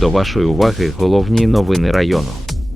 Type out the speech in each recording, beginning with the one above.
До вашої уваги головні новини району.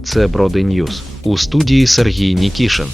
Це Броди Ньюз. У студії Сергій Нікішин.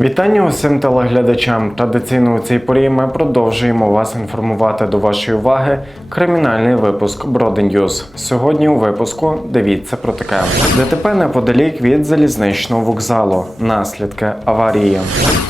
Вітання усім телеглядачам. Традиційно у цій порі ми продовжуємо вас інформувати до вашої уваги кримінальний випуск Броди Ньюз. Сьогодні у випуску дивіться про таке: ДТП неподалік від залізничного вокзалу. Наслідки аварії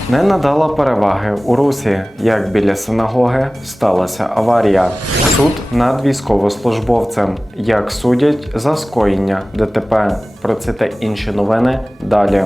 не надала переваги у русі. Як біля синагоги сталася аварія. Суд над військовослужбовцем. Як судять за скоєння ДТП. Про це та інші новини далі.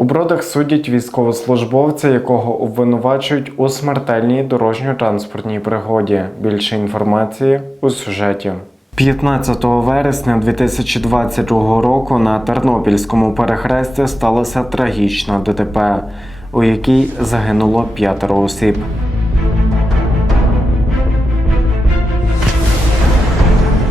У бродах судять військовослужбовця, якого обвинувачують у смертельній дорожньо-транспортній пригоді. Більше інформації у сюжеті. 15 вересня 2022 року на Тернопільському перехресті сталося трагічна ДТП, у якій загинуло п'ятеро осіб.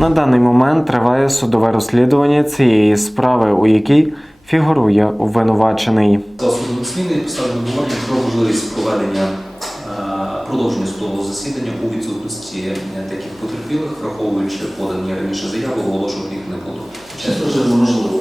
На даний момент триває судове розслідування цієї справи, у якій фігурує обвинувачений. За судових зміни поставлено обговорення про можливість проведення е, продовження судового засідання у відсутності е, таких потерпілих, враховуючи подані раніше заяви, оголошувати їх не буду. Чесно вже неможливо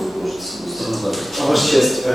А ваш честь, е,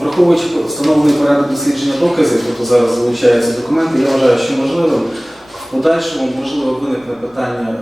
враховуючи встановлений порядок дослідження доказів, тобто зараз залучаються документи, я вважаю, що можливим в подальшому можливо виникне питання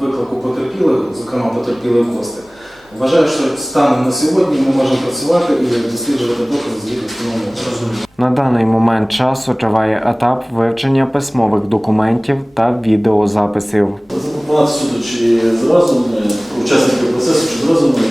виклику потерпілих, зокрема потерпілих гостей. Вважаю, що станом на сьогодні ми можемо працювати і досліджувати докази встановленого порядку. Розумію. На даний момент часу триває етап вивчення письмових документів та відеозаписів. Запропонувати суду чи зразу ми, учасники процесу, чи зразу ми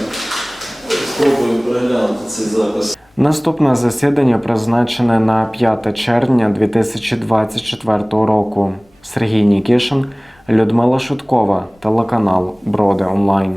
спробуємо переглянути цей запис. Наступне засідання призначене на 5 червня 2024 року. Сергій Нікішин, Людмила Шуткова, телеканал Броди Онлайн.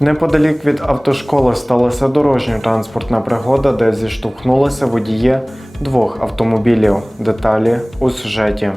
Неподалік від автошколи сталася дорожньо-транспортна пригода, де зіштовхнулися водії двох автомобілів. Деталі у сюжеті.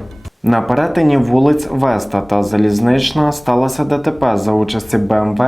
На перетині вулиць Веста та Залізнична сталося ДТП за участі БМВ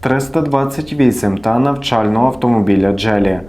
328 та навчального автомобіля Джелі.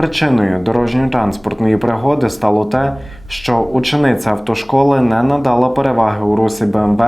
Причиною дорожньо-транспортної пригоди стало те, що учениця автошколи не надала переваги у русі БМВ,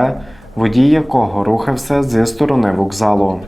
водій якого рухався зі сторони вокзалу.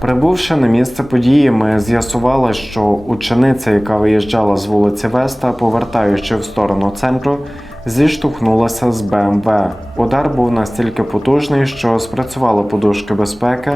Прибувши на місце події, ми з'ясували, що учениця, яка виїжджала з вулиці Веста, повертаючи в сторону центру, зіштовхнулася з БМВ. Удар був настільки потужний, що спрацювали подушки безпеки,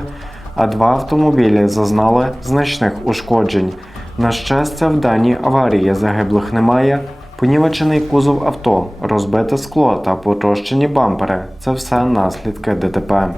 а два автомобілі зазнали значних ушкоджень. На щастя, в даній аварії загиблих немає. Понівечений кузов авто, розбите скло та потрощені бампери це все наслідки ДТП.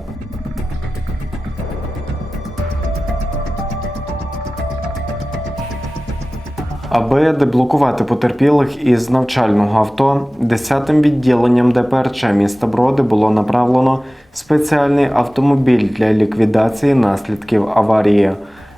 Аби деблокувати потерпілих із навчального авто, 10-м відділенням ДПРЧ міста Броди було направлено спеціальний автомобіль для ліквідації наслідків аварії.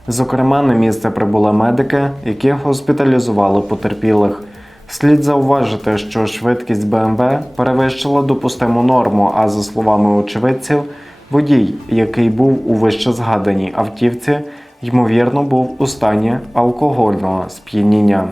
Зокрема, на місце прибули медики, які госпіталізували потерпілих. Слід зауважити, що швидкість БМВ перевищила допустиму норму, а за словами очевидців, водій, який був у вищезгаданій автівці, ймовірно був у стані алкогольного сп'яніння.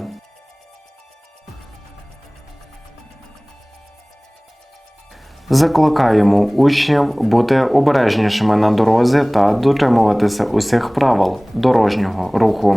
Закликаємо учнів бути обережнішими на дорозі та дотримуватися усіх правил дорожнього руху.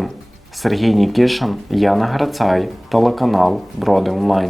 Сергій Нікішин, Яна Грацай, телеканал Броди Онлайн.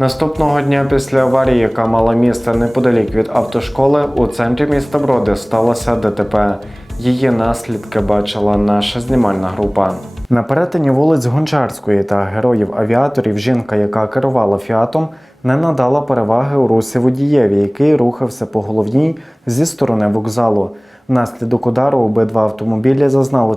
Наступного дня після аварії, яка мала місце неподалік від автошколи, у центрі міста Броди сталося ДТП. Її наслідки бачила наша знімальна група. На перетині вулиць Гончарської та героїв авіаторів жінка, яка керувала фіатом, не надала переваги у русі водієві, який рухався по головній зі сторони вокзалу. Внаслідок удару обидва автомобілі зазнали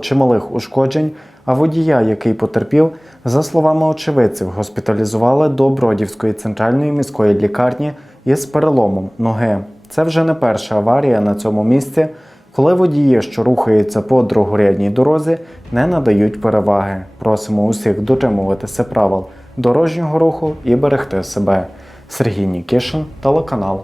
чималих ушкоджень, а водія, який потерпів, за словами очевидців, госпіталізували до Бродівської центральної міської лікарні із переломом ноги. Це вже не перша аварія на цьому місці, коли водії, що рухаються по другорядній дорозі, не надають переваги. Просимо усіх дотримуватися правил дорожнього руху і берегти себе. Сергій Нікішин, телеканал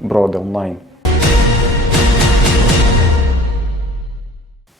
Броди Онлайн.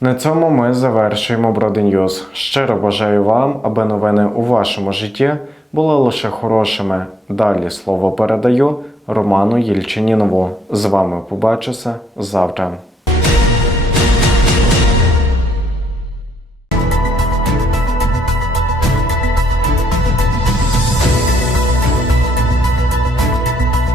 На цьому ми завершуємо Броденьюз. Щиро бажаю вам, аби новини у вашому житті були лише хорошими. Далі слово передаю Роману Єльчинінову. З вами побачуся завтра.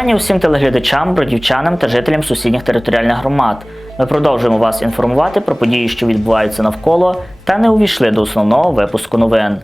Вітання усім телеглядачам, бродівчанам та жителям сусідніх територіальних громад. Ми продовжуємо вас інформувати про події, що відбуваються навколо, та не увійшли до основного випуску новин.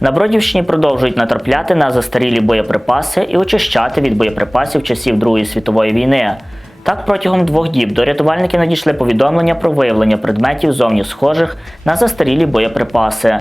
На Бродівщині продовжують натрапляти на застарілі боєприпаси і очищати від боєприпасів часів Другої світової війни. Так, протягом двох діб до рятувальників надійшли повідомлення про виявлення предметів зовні схожих на застарілі боєприпаси.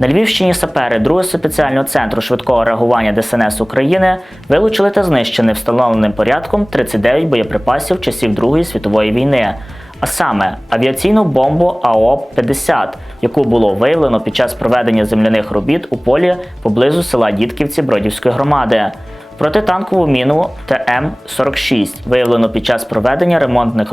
На Львівщині сапери 2 спеціального центру швидкого реагування ДСНС України вилучили та знищені встановленим порядком 39 боєприпасів часів Другої світової війни, а саме авіаційну бомбу АОП-50, яку було виявлено під час проведення земляних робіт у полі поблизу села Дідківці Бродівської громади. Протитанкову міну ТМ-46 виявлено під час проведення ремонтних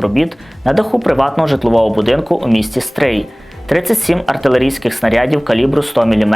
робіт на даху приватного житлового будинку у місті Стрий. 37 артилерійських снарядів калібру 100 мм,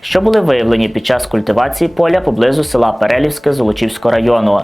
що були виявлені під час культивації поля поблизу села Перелівське Золочівського району.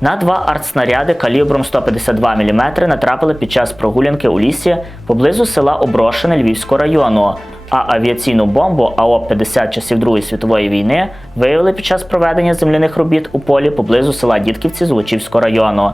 На два артснаряди калібром 152 мм натрапили під час прогулянки у лісі поблизу села Оброшене Львівського району. А авіаційну бомбу АОП-50 часів Другої світової війни виявили під час проведення земляних робіт у полі поблизу села Дідківці Золочівського району.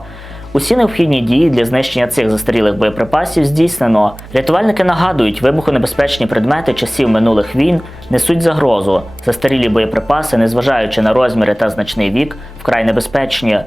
Усі необхідні дії для знищення цих застарілих боєприпасів здійснено. Рятувальники нагадують, вибухонебезпечні предмети часів минулих війн несуть загрозу. Застарілі боєприпаси, незважаючи на розміри та значний вік, вкрай небезпечні.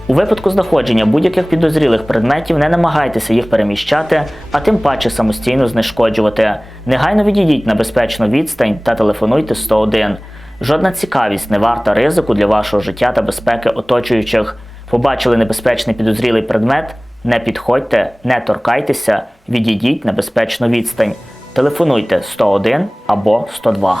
У випадку знаходження будь-яких підозрілих предметів не намагайтеся їх переміщати, а тим паче самостійно знешкоджувати. Негайно відійдіть на безпечну відстань та телефонуйте 101. Жодна цікавість не варта ризику для вашого життя та безпеки оточуючих. Побачили небезпечний підозрілий предмет? Не підходьте, не торкайтеся, відійдіть на безпечну відстань. Телефонуйте 101 або 102.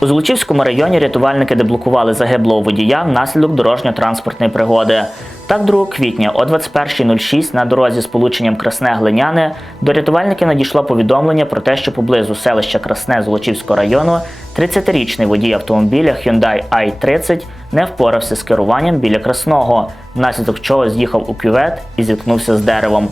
У Золочівському районі рятувальники деблокували загиблого водія внаслідок дорожньо-транспортної пригоди. Так, 2 квітня о 21.06 на дорозі з полученням Красне Глиняне до рятувальників надійшло повідомлення про те, що поблизу селища Красне Золочівського району 30-річний водій автомобіля Hyundai i30 не впорався з керуванням біля Красного, внаслідок чого з'їхав у кювет і зіткнувся з деревом.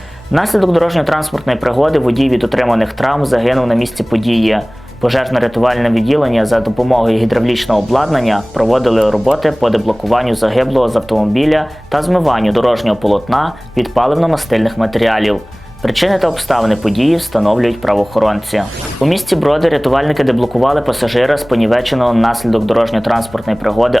Внаслідок дорожньо-транспортної пригоди водій від отриманих травм загинув на місці події. Пожежно-рятувальне відділення за допомогою гідравлічного обладнання проводили роботи по деблокуванню загиблого з автомобіля та змиванню дорожнього полотна від паливно-мастильних матеріалів. Причини та обставини події встановлюють правоохоронці. У місті Броди рятувальники деблокували пасажира з понівеченого внаслідок дорожньо-транспортної пригоди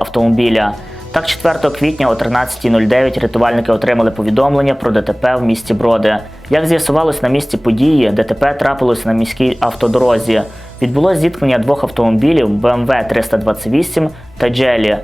автомобіля. Так, 4 квітня о 13.09 рятувальники отримали повідомлення про ДТП в місті Броди. Як з'ясувалось на місці події, ДТП трапилось на міській автодорозі. Відбулось зіткнення двох автомобілів BMW 328 та Джелі.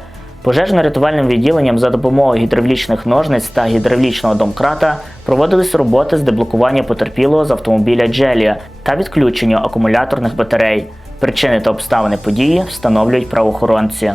Пожежно-рятувальним відділенням за допомогою гідравлічних ножниць та гідравлічного домкрата проводились роботи з деблокування потерпілого з автомобіля Джелі та відключення акумуляторних батарей. Причини та обставини події встановлюють правоохоронці.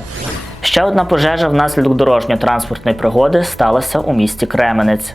Ще одна пожежа внаслідок дорожньо-транспортної пригоди сталася у місті Кременець.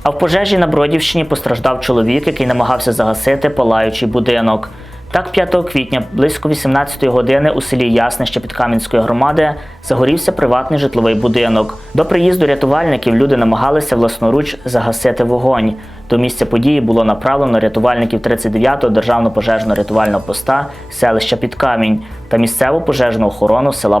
А в пожежі на Бродівщині постраждав чоловік, який намагався загасити палаючий будинок. Так, 5 квітня близько 18 години у селі Яснище Підкам'янської громади загорівся приватний житловий будинок. До приїзду рятувальників люди намагалися власноруч загасити вогонь. До місця події було направлено рятувальників 39-го державного пожежно-рятувального поста селища Підкамінь та місцеву пожежну охорону села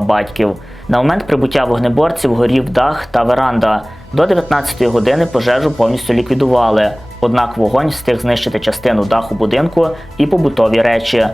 Батьків. На момент прибуття вогнеборців горів дах та веранда. До 19-ї години пожежу повністю ліквідували. Однак вогонь встиг знищити частину даху будинку і побутові речі.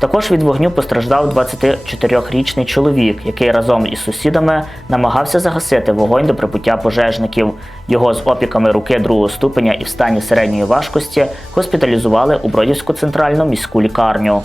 Також від вогню постраждав 24-річний чоловік, який разом із сусідами намагався загасити вогонь до прибуття пожежників. Його з опіками руки другого ступеня і в стані середньої важкості госпіталізували у Бродівську центральну міську лікарню.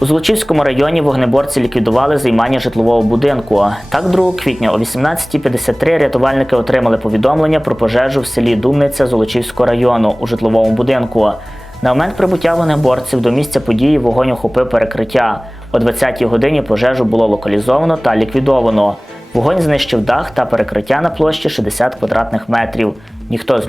У Золочівському районі вогнеборці ліквідували займання житлового будинку. Так, 2 квітня о 18.53 рятувальники отримали повідомлення про пожежу в селі Думниця Золочівського району у житловому будинку. На момент прибуття вогнеборців до місця події вогонь охопив перекриття. О 20-й годині пожежу було локалізовано та ліквідовано. Вогонь знищив дах та перекриття на площі 60 квадратних метрів. Ніхто з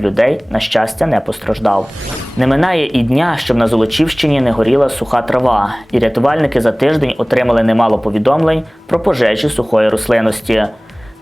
людей, на щастя, не постраждав. Не минає і дня, щоб на Золочівщині не горіла суха трава, і рятувальники за тиждень отримали немало повідомлень про пожежі сухої рослинності.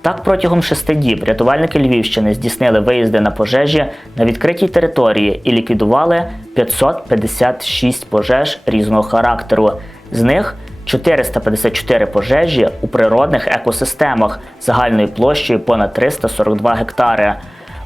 Так, протягом шести діб рятувальники Львівщини здійснили виїзди на пожежі на відкритій території і ліквідували 556 пожеж різного характеру. З них 454 пожежі у природних екосистемах загальною площею понад 342 гектари.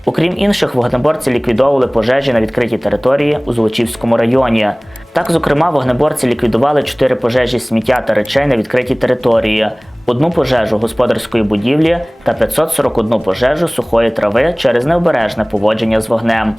Окрім інших, вогнеборці ліквідовували пожежі на відкритій території у Золочівському районі. Так, зокрема, вогнеборці ліквідували 4 пожежі сміття та речей на відкритій території, одну пожежу господарської будівлі та 541 пожежу сухої трави через необережне поводження з вогнем.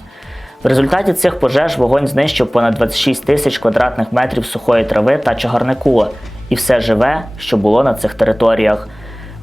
В результаті цих пожеж вогонь знищив понад 26 тисяч квадратних метрів сухої трави та чагарнику і все живе, що було на цих територіях.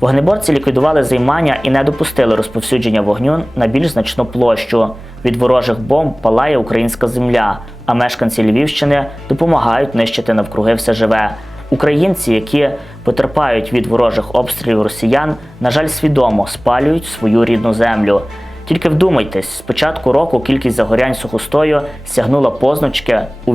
Вогнеборці ліквідували займання і не допустили розповсюдження вогню на більш значну площу. Від ворожих бомб палає українська земля, а мешканці Львівщини допомагають нищити навкруги все живе. Українці, які потерпають від ворожих обстрілів росіян, на жаль, свідомо спалюють свою рідну землю. Тільки вдумайтесь, з початку року кількість загорянь сухостою сягнула позначки у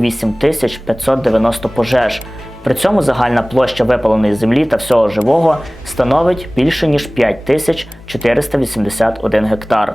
8590 пожеж. При цьому загальна площа випаленої землі та всього живого становить більше ніж 5481 гектар.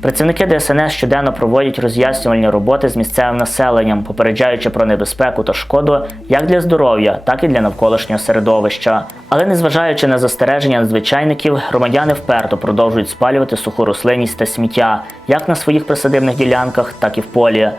Працівники ДСНС щоденно проводять роз'яснювальні роботи з місцевим населенням, попереджаючи про небезпеку та шкоду як для здоров'я, так і для навколишнього середовища. Але незважаючи на застереження надзвичайників, громадяни вперто продовжують спалювати суху рослинність та сміття як на своїх присадибних ділянках, так і в полі.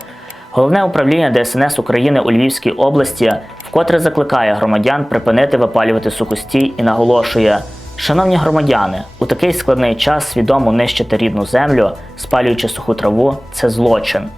Головне управління ДСНС України у Львівській області вкотре закликає громадян припинити випалювати сухостій і наголошує. Шановні громадяни, у такий складний час свідомо нищити рідну землю, спалюючи суху траву, це злочин.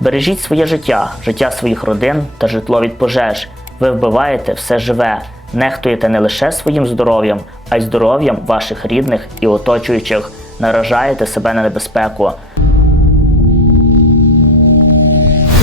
Бережіть своє життя, життя своїх родин та житло від пожеж. Ви вбиваєте все живе, нехтуєте не лише своїм здоров'ям, а й здоров'ям ваших рідних і оточуючих, наражаєте себе на небезпеку.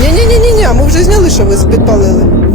Ні-ні-ні, ми вже зняли, що ви підпалили.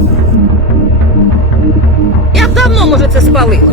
Давно, може, це спалила.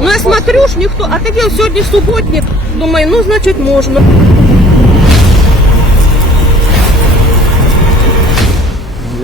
Ну, я смотрю ж ніхто, а таке сьогодні суботник. Думаю, ну, значить, можна.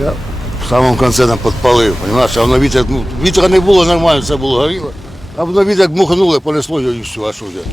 Я в самому кінці нам підпалив, понимаєш, а воно вітер, ну, вітра не було нормально, все було горіло. А воно вітер як мухнуло, понесло і все, а що взяти?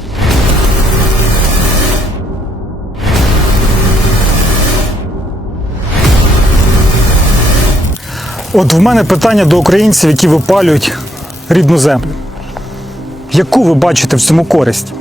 От в мене питання до українців, які випалюють рідну землю. Яку ви бачите в цьому користь?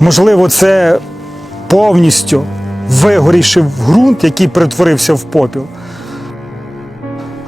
Можливо, це повністю вигорівши в ґрунт, який перетворився в попіл.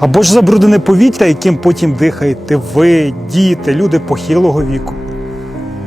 Або ж забруднене повітря, яким потім дихаєте ви, діти, люди похилого віку.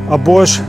Або ж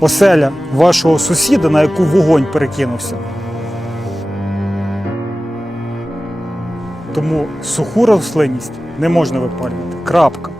оселя вашого сусіда, на яку вогонь перекинувся. Тому суху рослинність не можна випалювати. Крапка.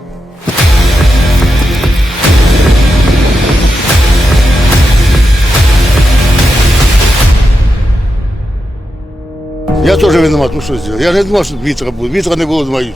Я теж виноват, ну що зробити? Я не думав, що вітра буде, вітра не було думаю.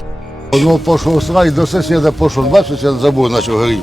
Воно пішов срай, до сусіда пішов, два сусіда забор почав горіти,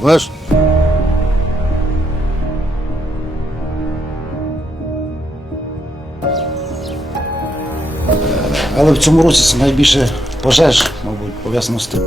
Але в цьому році це найбільше пожеж, мабуть, пов'язано з тим.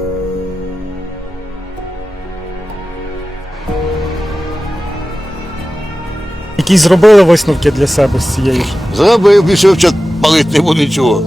Які зробили висновки для себе з цієї ж. Зробив більше вчора палити не буду нічого.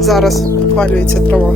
Зараз палюється трава.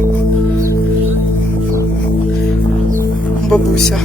Бабуся.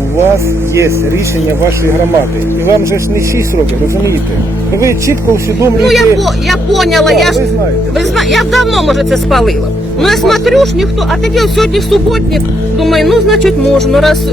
У вас є рішення вашої громади, і вам же ж не 6 років, розумієте? Ви чітко Ну усвідомлюєте. я по, я поняла, Да, я ж ви знаєте. ви зна, я давно може це спалила. Ну я смотрю ж ніхто, а таке сьогодні суботник. Думаю, ну значить можна раз.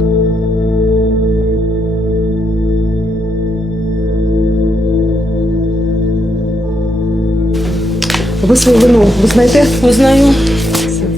Ви свою вину визнаєте? Знаю.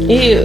І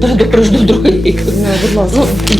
предупрежду другий. Ну, будь ласка.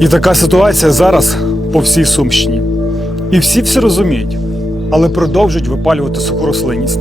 І така ситуація зараз по всій Сумщині. І всі все розуміють, але продовжують випалювати суху рослинність.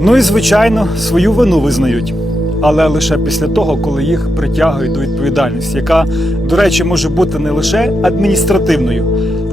Ну і звичайно, свою вину визнають, але лише після того, коли їх притягують до відповідальності, яка, до речі, може бути не лише адміністративною,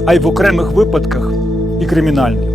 а й в окремих випадках і кримінальною.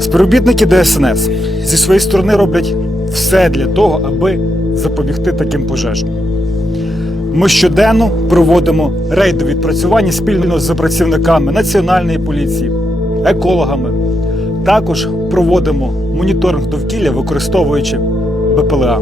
Співробітники ДСНС зі своєї сторони роблять все для того, аби запобігти таким пожежам. Ми щоденно проводимо рейдові відпрацювання спільно з працівниками Національної поліції, екологами. Також проводимо моніторинг довкілля, використовуючи БПЛА.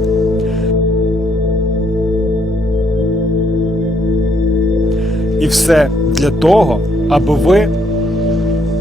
І все для того, аби ви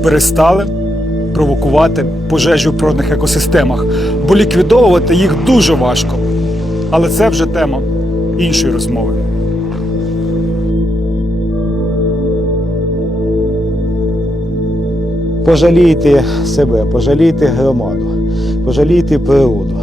перестали провокувати пожежі у природних екосистемах, бо ліквідовувати їх дуже важко. Але це вже тема іншої розмови. Пожалійте себе, пожалійте громаду, пожалійте природу.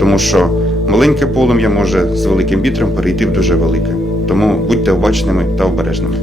тому що маленьке полум'я може з великим вітром перейти в дуже велике. Тому будьте обачними та обережними.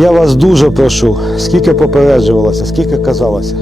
Я вас дуже прошу, скільки попереджувалося, скільки казалося.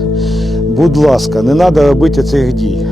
Будь ласка, не треба робити цих дій.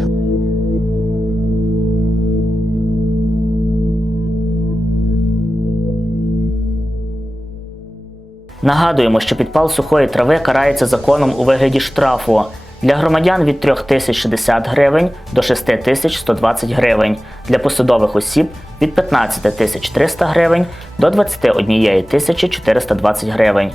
Нагадуємо, що підпал сухої трави карається законом у вигляді штрафу для громадян від 3060 гривень до 6120 гривень, для посадових осіб від 15300 гривень до 21420 гривень.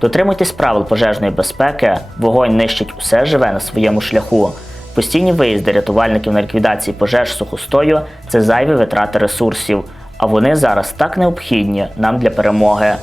Дотримуйтесь правил пожежної безпеки, вогонь нищить усе живе на своєму шляху. Постійні виїзди рятувальників на ліквідації пожеж сухостою це зайві витрати ресурсів, а вони зараз так необхідні нам для перемоги.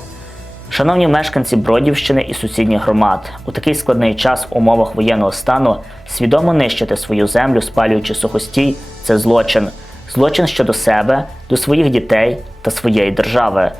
Шановні мешканці Бродівщини і сусідніх громад, у такий складний час в умовах воєнного стану свідомо нищити свою землю, спалюючи сухостій це злочин. Злочин щодо себе, до своїх дітей та своєї держави.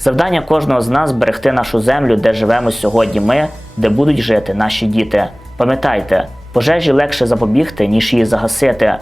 Завдання кожного з нас берегти нашу землю, де живемо сьогодні ми, де будуть жити наші діти. Пам'ятайте, пожежі легше запобігти, ніж її загасити.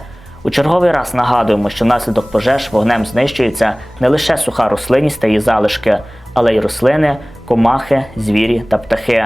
У черговий раз нагадуємо, що внаслідок пожеж вогнем знищується не лише суха рослинність та її залишки, але й рослини, комахи, звірі та птахи.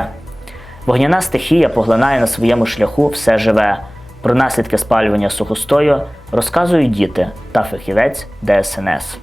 Вогняна стихія поглинає на своєму шляху все живе. Про наслідки спалювання сухостою розказують діти та фахівець ДСНС.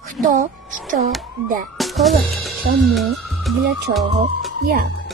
Хто, що, де, коли, чому, для чого, як.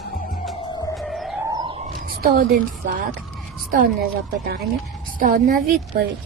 101 факт, 101 запитання, 101 відповідь.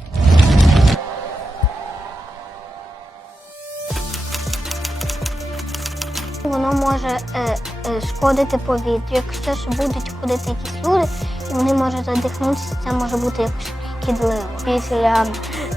Воно може е, е, шкодити повітрю, якщо ж будуть ходити якісь люди, і вони можуть задихнутися, це може бути якось шкідливо. Після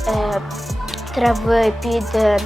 е, трави під е,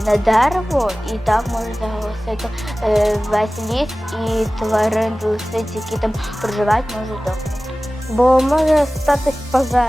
на дерево, і так може заголосити е, весь ліс і тварин лисиць, які там проживають, можуть здохнути. Бо може статись пожежа.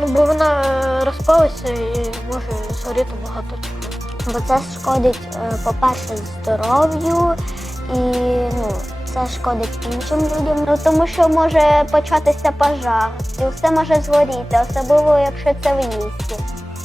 Ну, бо вона е, розпалиться і може згоріти багато чого. Бо це шкодить, е, по-перше, здоров'ю і ну, це шкодить іншим людям. Ну тому що може початися пожар, і все може згоріти, особливо якщо це в лісі.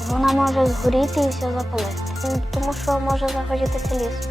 Вона може згоріти і все запалити. Тому що може загорітися ліс.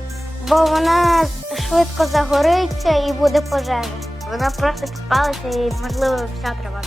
Бо вона швидко загориться і буде пожежа. Вона просто підпалиться і, можливо, вся трава.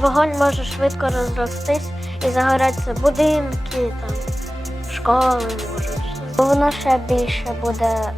Вогонь може швидко розростись і загоряться будинки, там, школи можуть. Воно ще більше буде е,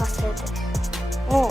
гаситись. Ну,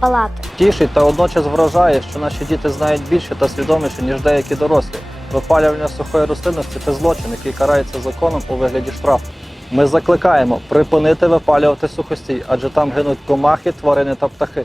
палати. Тішить та водночас вражає, що наші діти знають більше та свідоміше, ніж деякі дорослі. Випалювання сухої рослинності це злочин, який карається законом у вигляді штрафу. Ми закликаємо припинити випалювати сухостій, адже там гинуть комахи, тварини та птахи.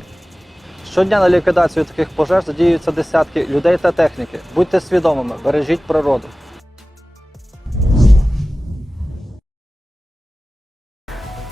Щодня на ліквідацію таких пожеж задіюються десятки людей та техніки. Будьте свідомими, бережіть природу.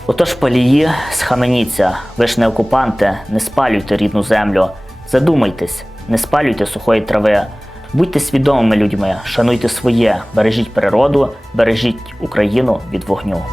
Отож, палії, схаменіться, ви ж не окупанти, не спалюйте рідну землю. Задумайтесь, не спалюйте сухої трави. Будьте свідомими людьми, шануйте своє, бережіть природу, бережіть Україну від вогню.